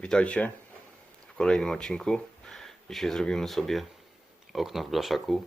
Witajcie w kolejnym odcinku. Dzisiaj zrobimy sobie okna w blaszaku.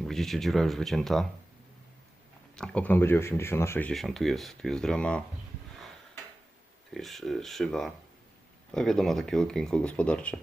Widzicie dziura już wycięta. Okno będzie 80 na 60. Tu jest, tu jest drama. Tu jest y, szyba. No wiadomo, takie okienko gospodarcze.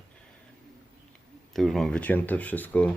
Tu już mam wycięte wszystko.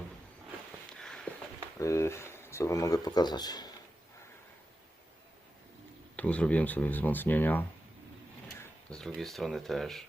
Y, Co wam mogę pokazać? Tu zrobiłem sobie wzmocnienia. Z drugiej strony też.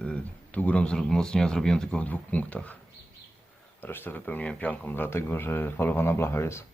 Y, Tu górą wzmocnienia zrobiłem tylko w dwóch punktach. Resztę wypełniłem pianką, dlatego że falowana blacha jest.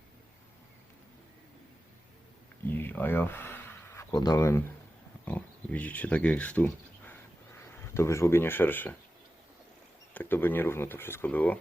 I, a ja wkładałem, o, widzicie, tak jak jest tu, to wyżłobienie szersze. Tak to by nierówno to wszystko było.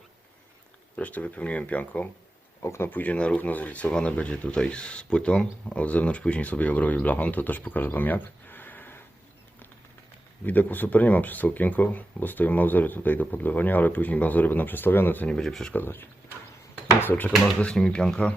Resztę wypełniłem pianką. Okno pójdzie na równo zlicowane, będzie tutaj z płytą, a od zewnątrz później sobie obrobię blachą, to też pokażę Wam jak. Widoku super nie ma przez to okienko, bo stoją mauzery tutaj do podlewania, ale później mauzery będą przestawione, co nie będzie przeszkadzać. No co, czekam aż wyschnie mi pianka.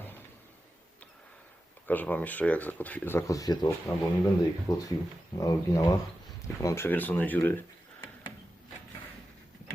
Pokażę Wam jeszcze jak zakotwi- zakotwię to okna, bo nie będę ich kotwił na oryginałach. Mam przewiercone dziury,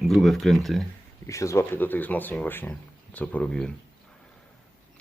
grube wkręty i się złapię do tych wzmocnień właśnie, co porobiłem.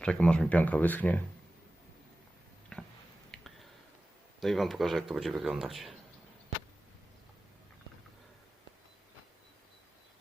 Czekam aż mi pianka wyschnie. No i Wam pokażę jak to będzie wyglądać.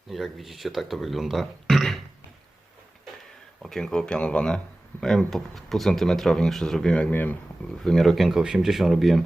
Jak widzicie tak to wygląda. Okienko opianowane. Miałem po pół centymetra większe zrobiłem jak miałem wymiar okienka 80 robiłem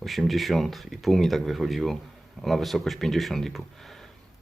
80 i pół mi tak wychodziło. A na wysokość 50 i pół.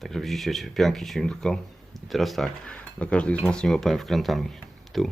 Także widzicie pianki cieniutko. I teraz tak, do każdych wzmocnień łapałem wkrętami. Tu,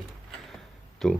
tu,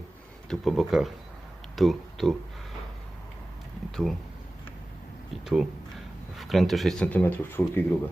tu po bokach, tu, tu, tu i tu. Wkręty 6 cm, czwórki grube.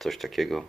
Coś takiego.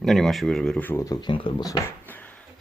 No nie ma siły, żeby ruszyło to okienko albo coś.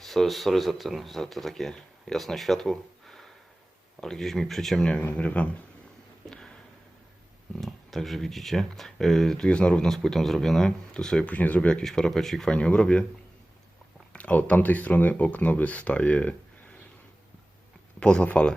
So- Sorry za, ten, za to takie jasne światło, ale gdzieś mi nagrywam. No, także widzicie. Yy, tu jest na równo z płytą zrobione. Tu sobie później zrobię jakiś parapecik, fajnie obrobię. A od tamtej strony okno wystaje poza falę.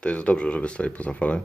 To jest dobrze, że wystaje poza falę.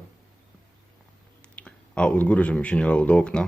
A od góry, żeby mi się nie lało do okna,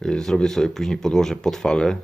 yy, zrobię sobie później podłoże pod falę.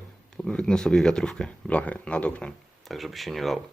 Wytnę sobie wiatrówkę, blachę nad oknem, tak żeby się nie lało.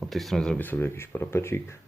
Od tej strony zrobię sobie jakiś parapecik.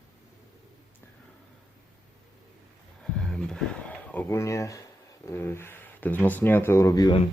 Te wzmocnienia to robiłem.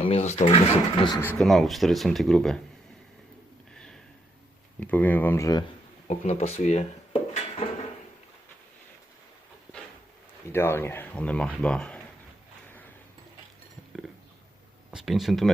A mnie zostało dosyć, dosyć z kanału 4 cm grube. I powiem Wam, że okno pasuje idealnie. One ma chyba y, z 5 cm.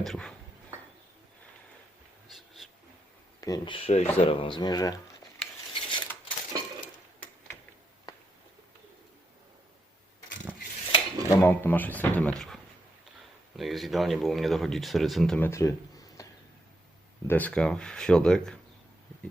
5, 6, zaraz Wam zmierzę. Okna ma 6 cm. No jest idealnie, bo u mnie dochodzi 4 cm deska w środek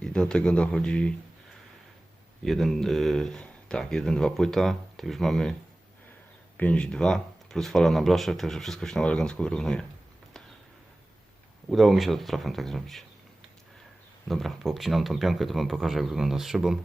i do tego dochodzi jeden, y, tak, 1-2 płyta, to już mamy 5-2 plus fala na blaszek, także wszystko się nam elegancko wyrównuje. Udało mi się to trafem tak zrobić. Dobra, poobcinam tą piankę, to Wam pokażę jak wygląda z szybą.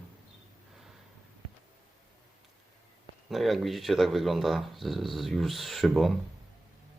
No i jak widzicie tak wygląda z, z, już z szybą.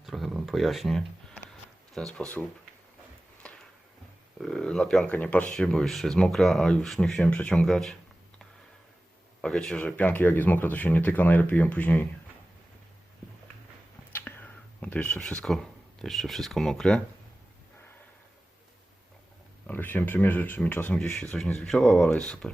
Trochę Wam pojaśnię w ten sposób. Yy, Na piankę nie patrzcie, bo już jest mokra, a już nie chciałem przeciągać. A wiecie, że pianki jak jest mokra to się nie tyka, najlepiej ją później. No to jeszcze wszystko, to jeszcze wszystko mokre. Ale chciałem przymierzyć, czy mi czasem gdzieś się coś nie zwichowało, ale jest super.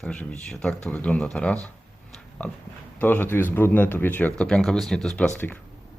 Także widzicie, tak to wygląda teraz. A to, że tu jest brudne, to wiecie, jak ta pianka wysnie, to jest plastik.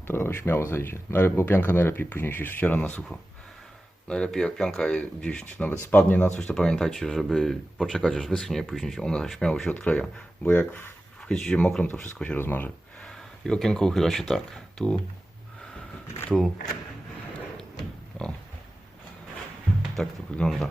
To śmiało zejdzie. Bo pianka najlepiej później się ściera na sucho. Najlepiej jak pianka gdzieś nawet spadnie na coś, to pamiętajcie, żeby poczekać aż wyschnie, później ona śmiało się odkleja. Bo jak wchwycicie mokrą, to wszystko się rozmarzy. I okienko uchyla się tak. Tu, tu. O. Tak to wygląda.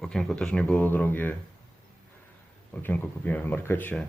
Okienko też nie było drogie. Okienko kupiłem w markecie.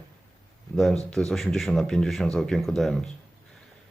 Dałem, to jest 80 na 50 za okienko dałem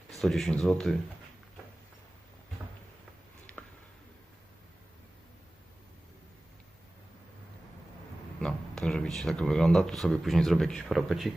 110 zł. No, także widzicie, tak to wygląda. Tu sobie później zrobię jakiś parapecik.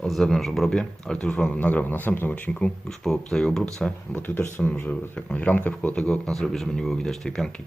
Od zewnątrz obrobię, ale to już Wam nagram w następnym odcinku, już po tej obróbce, bo tu też chcę może jakąś ramkę wkoło tego okna zrobię, żeby nie było widać tej pianki.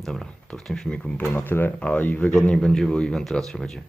Dobra, to w tym filmiku by było na tyle, a i wygodniej będzie, bo i wentylacja będzie.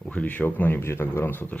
Uchyli się okno, nie będzie tak gorąco tu.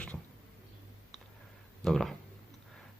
Dobra,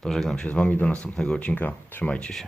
to żegnam się z Wami do następnego odcinka. Trzymajcie się.